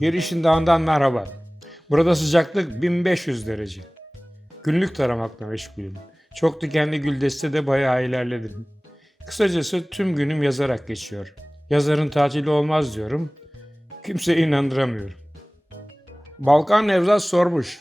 Girişin dağından merhaba. Burada sıcaklık 1500 derece. Günlük taramakla meşgulüm. Çok dikenli güldeste de bayağı ilerledim. Kısacası tüm günüm yazarak geçiyor. Yazarın tatili olmaz diyorum. Kimseye inandıramıyorum. Balkan Nevzat sormuş.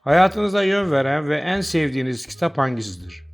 Hayatınıza yön veren ve en sevdiğiniz kitap hangisidir?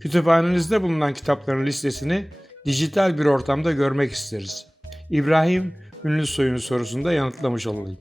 Kütüphanenizde bulunan kitapların listesini dijital bir ortamda görmek isteriz. İbrahim Ünlüsoy'un sorusunda yanıtlamış olayım.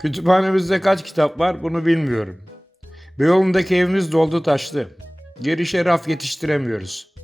Kütüphanemizde kaç kitap var bunu bilmiyorum. Beyoğlu'ndaki evimiz doldu taştı. Girişe raf yetiştiremiyoruz.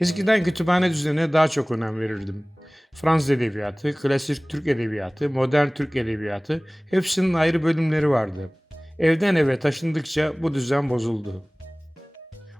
Eskiden kütüphane düzenine daha çok önem verirdim. Fransız edebiyatı, klasik Türk edebiyatı, modern Türk edebiyatı hepsinin ayrı bölümleri vardı. Evden eve taşındıkça bu düzen bozuldu.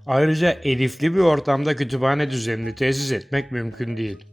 Ayrıca elifli bir ortamda kütüphane düzenini tesis etmek mümkün değil.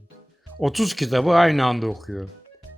30 kitabı aynı anda okuyor.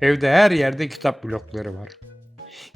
Evde her yerde kitap blokları var.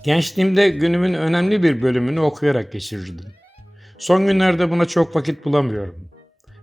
Gençliğimde günümün önemli bir bölümünü okuyarak geçirirdim. Son günlerde buna çok vakit bulamıyorum.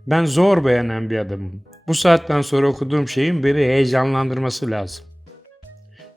Ben zor beğenen bir adamım. Bu saatten sonra okuduğum şeyin beni heyecanlandırması lazım.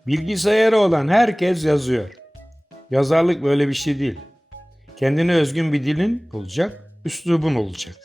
Bilgisayarı olan herkes yazıyor. Yazarlık böyle bir şey değil. Kendine özgün bir dilin olacak, üslubun olacak.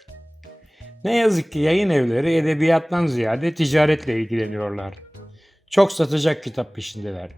Ne yazık ki yayın evleri edebiyattan ziyade ticaretle ilgileniyorlar. Çok satacak kitap peşindeler.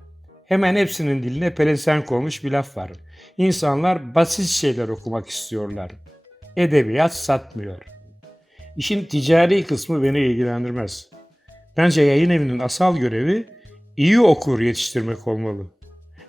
Hemen hepsinin diline pelesenk olmuş bir laf var. İnsanlar basit şeyler okumak istiyorlar. Edebiyat satmıyor. İşin ticari kısmı beni ilgilendirmez. Bence yayın evinin asal görevi iyi okur yetiştirmek olmalı.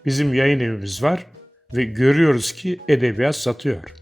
Bizim yayın evimiz var ve görüyoruz ki edebiyat satıyor.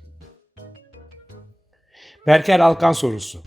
Berker Alkan sorusu.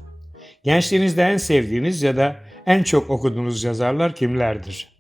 Gençliğinizde en sevdiğiniz ya da en çok okuduğunuz yazarlar kimlerdir?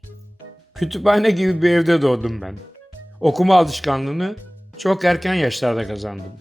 Kütüphane gibi bir evde doğdum ben. Okuma alışkanlığını çok erken yaşlarda kazandım.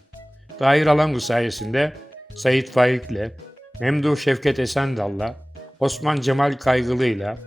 Tahir Alangu sayesinde Sait Faik'le, Memduh Şevket Esendal'la, Osman Cemal Kaygılı'yla,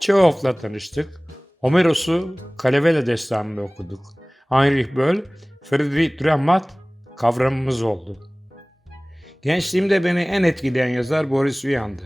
Çehov'la tanıştık. Homeros'u Kalevele destanını okuduk. Heinrich Böll, Friedrich Dürrenmatt kavramımız oldu. Gençliğimde beni en etkileyen yazar Boris Vian'dı.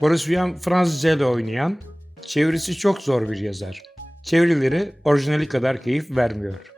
Boris Vian Fransızca ile oynayan, çevirisi çok zor bir yazar. Çevirileri orijinali kadar keyif vermiyor.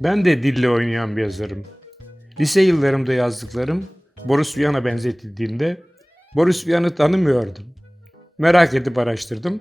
Ben de dille oynayan bir yazarım. Lise yıllarımda yazdıklarım Boris Vian'a benzetildiğinde Boris Vian'ı tanımıyordum. Merak edip araştırdım.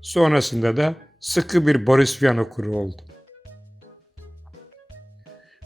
Sonrasında da sıkı bir Boris Vian okuru oldum.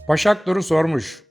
Başak Doru sormuş.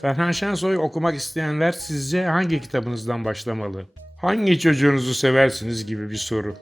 Ferhan Şensoy okumak isteyenler sizce hangi kitabınızdan başlamalı? Hangi çocuğunuzu seversiniz gibi bir soru.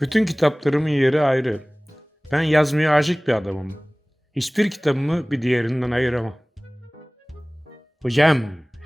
Bütün kitaplarımın yeri ayrı. Ben yazmaya aşık bir adamım. Hiçbir kitabımı bir diğerinden ayıramam. Hocam,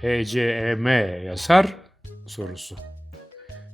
HCEM yazar sorusu.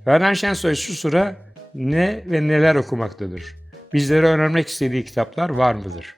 Ferhan Şensoy şu sıra ne ve neler okumaktadır? Bizlere önermek istediği kitaplar var mıdır?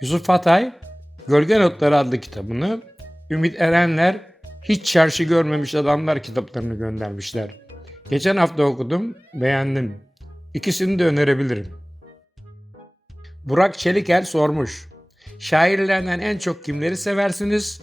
Yusuf Atay, Gölge Notları adlı kitabını, Ümit Erenler, Hiç Çarşı Görmemiş Adamlar kitaplarını göndermişler. Geçen hafta okudum, beğendim. İkisini de önerebilirim. Burak Çelikel sormuş. Şairlerden en çok kimleri seversiniz?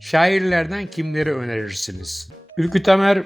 Şairlerden kimleri önerirsiniz? Ülkü Tamer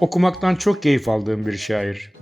okumaktan çok keyif aldığım bir şair.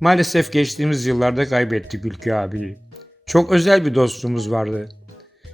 Maalesef geçtiğimiz yıllarda kaybettik Ülkü abiyi. Çok özel bir dostluğumuz vardı.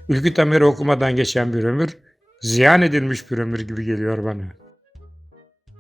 Ülkü Tamer'i okumadan geçen bir ömür, ziyan edilmiş bir ömür gibi geliyor bana.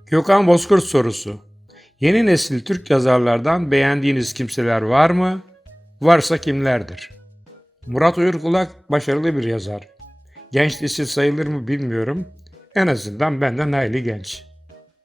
Gökhan Bozkurt sorusu. Yeni nesil Türk yazarlardan beğendiğiniz kimseler var mı? Varsa kimlerdir? Murat Uyurkulak başarılı bir yazar. Genç nesil sayılır mı bilmiyorum. En azından benden hayli genç.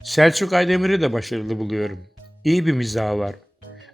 Selçuk Aydemir'i de başarılı buluyorum. İyi bir mizahı var.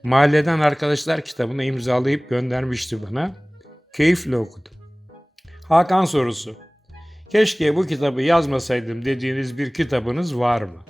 Mahalleden Arkadaşlar kitabını imzalayıp göndermişti bana. Keyifle okudum. Hakan sorusu. Keşke bu kitabı yazmasaydım dediğiniz bir kitabınız var mı?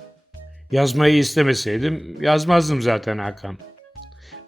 Yazmayı istemeseydim yazmazdım zaten Hakan.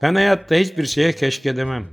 Ben hayatta hiçbir şeye keşke demem.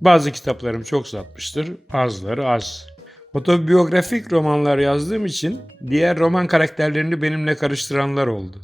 Bazı kitaplarım çok satmıştır, bazıları az. Otobiyografik romanlar yazdığım için diğer roman karakterlerini benimle karıştıranlar oldu.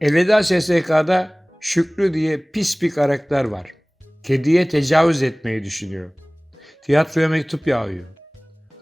Elveda SSK'da Şükrü diye pis bir karakter var. Kediye tecavüz etmeyi düşünüyor. Tiyatroya mektup yağıyor.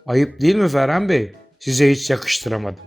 Ayıp değil mi Ferhan Bey? Size hiç yakıştıramadım.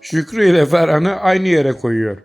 Şükrü ile Ferhan'ı aynı yere koyuyor.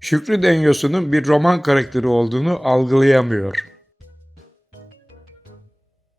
Şükrü Denyosu'nun bir roman karakteri olduğunu algılayamıyor.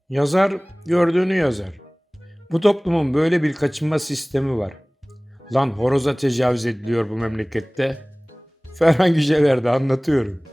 Yazar gördüğünü yazar. Bu toplumun böyle bir kaçınma sistemi var. Lan horoza tecavüz ediliyor bu memlekette. Ferhan Güceler'de anlatıyorum.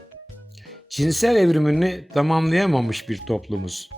Cinsel evrimini tamamlayamamış bir toplumuz.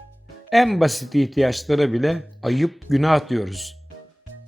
En basit ihtiyaçlara bile ayıp günah diyoruz.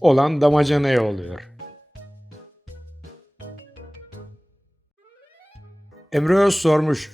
Olan damacanaya oluyor. Emre Öz sormuş.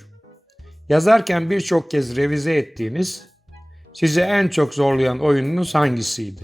Yazarken birçok kez revize ettiğiniz, sizi en çok zorlayan oyununuz hangisiydi?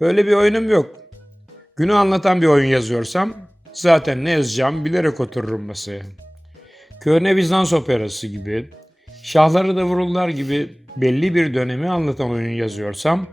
Öyle bir oyunum yok. Günü anlatan bir oyun yazıyorsam zaten ne yazacağımı bilerek otururum masaya. Köhne Bizans operası gibi, şahları da vururlar gibi belli bir dönemi anlatan oyun yazıyorsam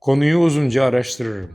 konuyu uzunca araştırırım.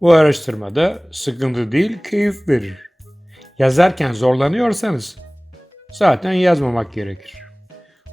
Bu araştırmada sıkıntı değil, keyif verir. Yazarken zorlanıyorsanız zaten yazmamak gerekir.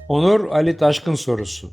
Onur Ali Taşkın sorusu.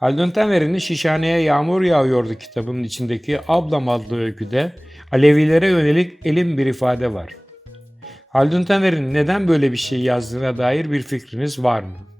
Haldun Taner'in Şişhane'ye Yağmur Yağıyordu kitabının içindeki Ablam adlı öyküde Alevilere yönelik elin bir ifade var. Haldun Taner'in neden böyle bir şey yazdığına dair bir fikriniz var mı?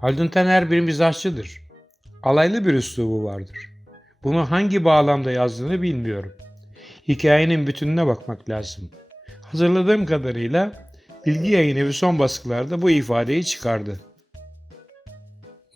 Haldun Taner bir mizahçıdır. Alaylı bir üslubu vardır. Bunu hangi bağlamda yazdığını bilmiyorum. Hikayenin bütününe bakmak lazım. Hazırladığım kadarıyla Bilgi Yayın Evi son baskılarda bu ifadeyi çıkardı.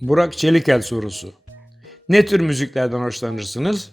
Burak Çelikel sorusu. Ne tür müziklerden hoşlanırsınız?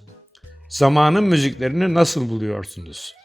Zamanın müziklerini nasıl buluyorsunuz?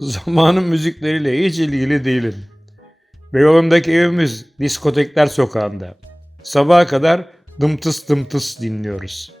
Zamanın müzikleriyle hiç ilgili değilim. Beyoğlu'ndaki evimiz diskotekler sokağında. Sabaha kadar dımtıs dımtıs dinliyoruz.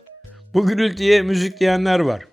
Bu gürültüye müzik diyenler var.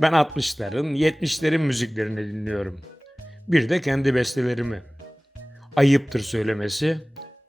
Ben 60'ların, 70'lerin müziklerini dinliyorum. Bir de kendi bestelerimi. Ayıptır söylemesi,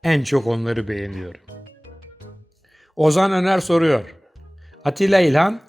en çok onları beğeniyorum. Ozan Öner soruyor. Atilla İlhan,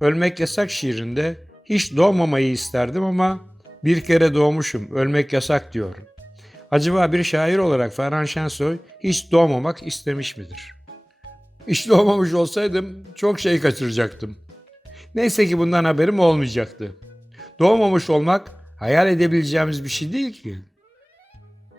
Ölmek Yasak şiirinde hiç doğmamayı isterdim ama bir kere doğmuşum, ölmek yasak diyor. Acaba bir şair olarak Ferhan Şensoy hiç doğmamak istemiş midir? Hiç doğmamış olsaydım çok şey kaçıracaktım. Neyse ki bundan haberim olmayacaktı. Doğmamış olmak hayal edebileceğimiz bir şey değil ki.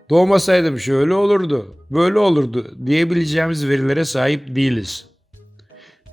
Doğmasaydım şöyle olurdu, böyle olurdu diyebileceğimiz verilere sahip değiliz.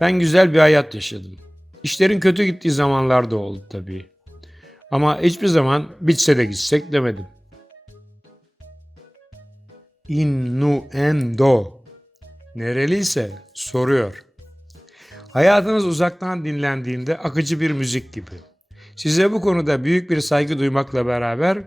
Ben güzel bir hayat yaşadım. İşlerin kötü gittiği zamanlar da oldu tabii. Ama hiçbir zaman bitse de gitsek demedim. Innuendo. Nereliyse soruyor. Hayatınız uzaktan dinlendiğinde akıcı bir müzik gibi. Size bu konuda büyük bir saygı duymakla beraber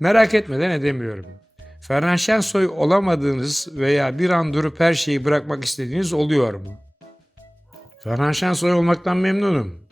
merak etmeden edemiyorum. Ferhan Şensoy olamadığınız veya bir an durup her şeyi bırakmak istediğiniz oluyor mu? Ferhan Şensoy olmaktan memnunum.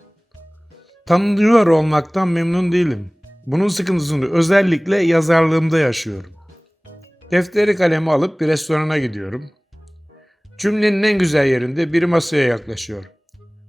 Tanınıyor olmaktan memnun değilim. Bunun sıkıntısını özellikle yazarlığımda yaşıyorum. Defteri kalemi alıp bir restorana gidiyorum. Cümlenin en güzel yerinde biri masaya yaklaşıyor.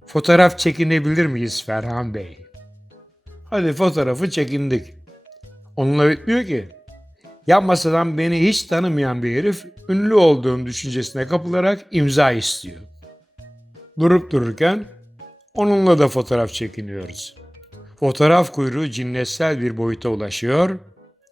Fotoğraf çekinebilir miyiz Ferhan Bey? Hadi fotoğrafı çekindik. Onunla bitmiyor ki. Yan masadan beni hiç tanımayan bir herif ünlü olduğum düşüncesine kapılarak imza istiyor. Durup dururken onunla da fotoğraf çekiniyoruz. Fotoğraf kuyruğu cinnetsel bir boyuta ulaşıyor.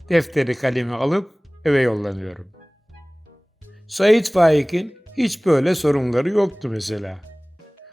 Defteri kalemi alıp eve yollanıyorum. Said Faik'in hiç böyle sorunları yoktu mesela.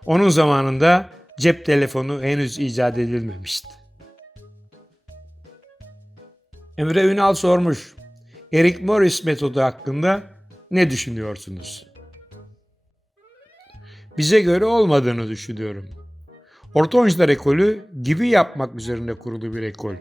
Onun zamanında cep telefonu henüz icat edilmemişti. Emre Ünal sormuş. Eric Morris metodu hakkında ne düşünüyorsunuz? Bize göre olmadığını düşünüyorum. Orta oyuncular ekolü gibi yapmak üzerine kurulu bir ekol.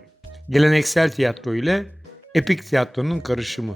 Geleneksel tiyatro ile epik tiyatronun karışımı.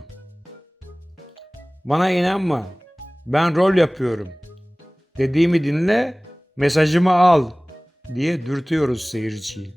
Bana inanma. Ben rol yapıyorum. Dediğimi dinle, mesajımı al diye dürtüyoruz seyirciyi.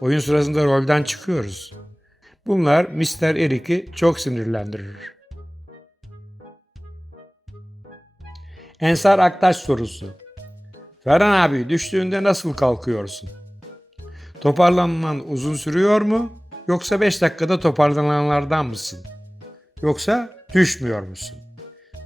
Oyun sırasında rolden çıkıyoruz. Bunlar Mr. Eric'i çok sinirlendirir. Ensar Aktaş sorusu. Ferhan abi düştüğünde nasıl kalkıyorsun? Toparlanman uzun sürüyor mu? Yoksa 5 dakikada toparlananlardan mısın? Yoksa düşmüyor musun?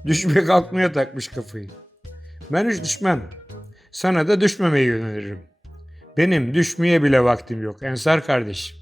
Düşmeye kalkmaya takmış kafayı. Ben hiç düşmem. Sana da düşmemeyi öneririm. Benim düşmeye bile vaktim yok Ensar kardeşim.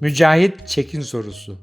Mücahit Çekin sorusu.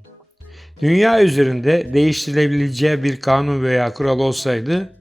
Dünya üzerinde değiştirilebileceği bir kanun veya kural olsaydı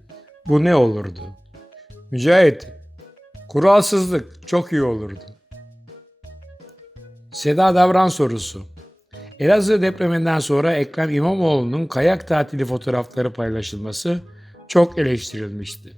bu ne olurdu? Mücahit, kuralsızlık çok iyi olurdu. Seda Davran sorusu. Elazığ depreminden sonra Ekrem İmamoğlu'nun kayak tatili fotoğrafları paylaşılması çok eleştirilmişti.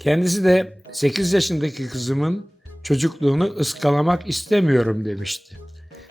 Kendisi de 8 yaşındaki kızımın çocukluğunu ıskalamak istemiyorum demişti.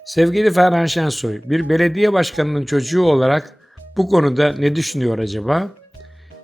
Sevgili Ferhan Şensoy, bir belediye başkanının çocuğu olarak bu konuda ne düşünüyor acaba?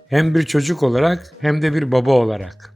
Hem bir çocuk olarak hem de bir baba olarak.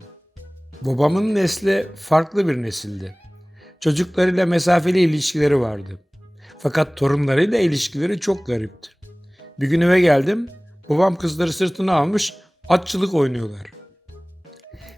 Babamın nesli farklı bir nesildi. Çocuklarıyla mesafeli ilişkileri vardı. Fakat torunlarıyla ilişkileri çok garipti. Bir gün eve geldim, babam kızları sırtına almış, atçılık oynuyorlar.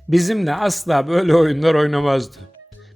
Bizimle asla böyle oyunlar oynamazdı.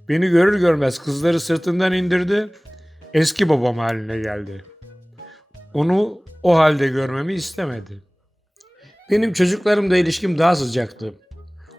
Beni görür görmez kızları sırtından indirdi, eski babam haline geldi. Onu o halde görmemi istemedi. Benim çocuklarımla ilişkim daha sıcaktı.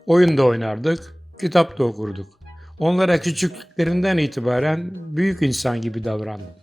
Oyun da oynardık, kitap da okurduk. Onlara küçüklüklerinden itibaren büyük insan gibi davrandım.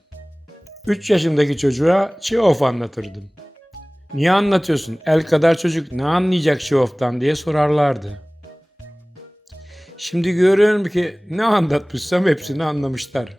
3 yaşındaki çocuğa Çehof anlatırdım. Niye anlatıyorsun? El kadar çocuk ne anlayacak Çehov'tan diye sorarlardı. Şimdi görüyorum ki ne anlatmışsam hepsini anlamışlar.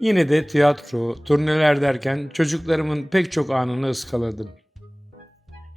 Yine de tiyatro, turneler derken çocuklarımın pek çok anını ıskaladım.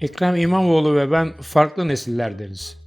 Ekrem İmamoğlu ve ben farklı nesillerdeniz.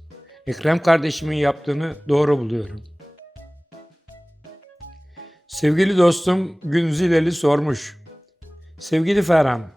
Ekrem kardeşimin yaptığını doğru buluyorum. Sevgili dostum Günzileli sormuş. Sevgili Ferhan,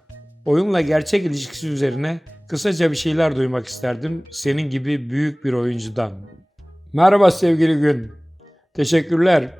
oyunla gerçek ilişkisi üzerine kısaca bir şeyler duymak isterdim senin gibi büyük bir oyuncudan. Merhaba sevgili Gün. Teşekkürler.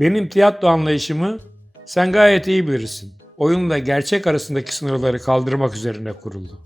Benim tiyatro anlayışımı sen gayet iyi bilirsin. Oyunla gerçek arasındaki sınırları kaldırmak üzerine kuruldu.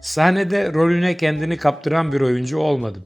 Sahnede rolüne kendini kaptıran bir oyuncu olmadım.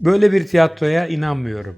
Böyle bir tiyatroya inanmıyorum.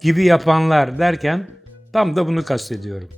Gibi yapanlar derken tam da bunu kastediyorum.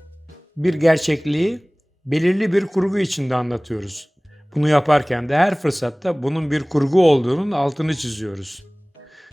Bir gerçekliği belirli bir kurgu içinde anlatıyoruz. Bunu yaparken de her fırsatta bunun bir kurgu olduğunun altını çiziyoruz.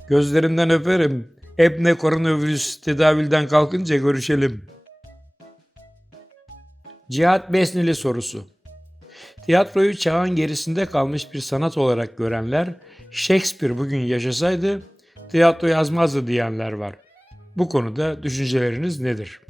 Gözlerinden öperim. Ebne koronavirüs tedavülden kalkınca görüşelim. Cihat Besnili sorusu. Tiyatroyu çağın gerisinde kalmış bir sanat olarak görenler, Shakespeare bugün yaşasaydı tiyatro yazmazdı diyenler var. Bu konuda düşünceleriniz nedir?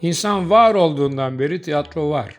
İnsan var olduğundan beri tiyatro var.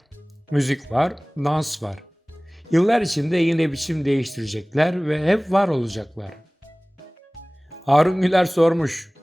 Müzik var, dans var. Yıllar içinde yine biçim değiştirecekler ve hep var olacaklar. Harun Güler sormuş.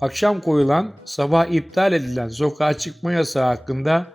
Akşam koyulan, sabah iptal edilen sokağa çıkma yasağı hakkında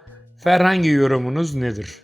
herhangi yorumunuz nedir?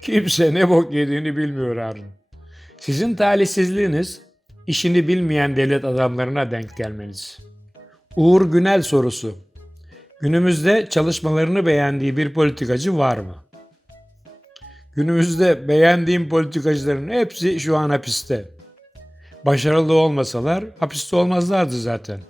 Kimse ne bok yediğini bilmiyor Harun. Sizin talihsizliğiniz işini bilmeyen devlet adamlarına denk gelmeniz. Uğur Günel sorusu. Günümüzde çalışmalarını beğendiği bir politikacı var mı? Günümüzde beğendiğim politikacıların hepsi şu an hapiste. Başarılı olmasalar hapiste olmazlardı zaten.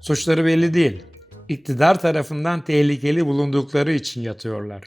Suçları belli değil. İktidar tarafından tehlikeli bulundukları için yatıyorlar.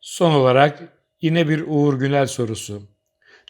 Son olarak yine bir Uğur Günel sorusu.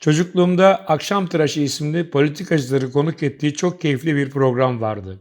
Çocukluğumda Akşam Tıraşı isimli politikacıları konuk ettiği çok keyifli bir program vardı.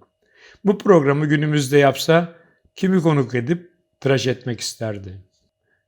Bu programı günümüzde yapsa kimi konuk edip tıraş etmek isterdi?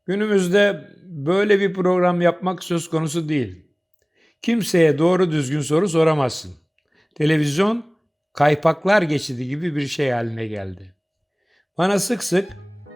Günümüzde böyle bir program yapmak söz konusu değil. Kimseye doğru düzgün soru soramazsın. Televizyon kaypaklar geçidi gibi bir şey haline geldi. Bana sık sık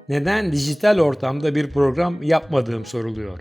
neden dijital ortamda bir program yapmadığım soruluyor.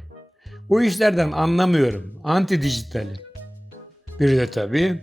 Bu işlerden anlamıyorum. Anti dijitali. Bir de tabii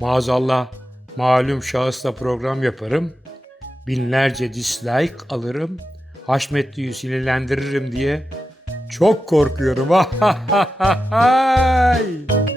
maazallah malum şahısla program yaparım. Binlerce dislike alırım. Haşmetli'yi sinirlendiririm diye çok korkuyorum.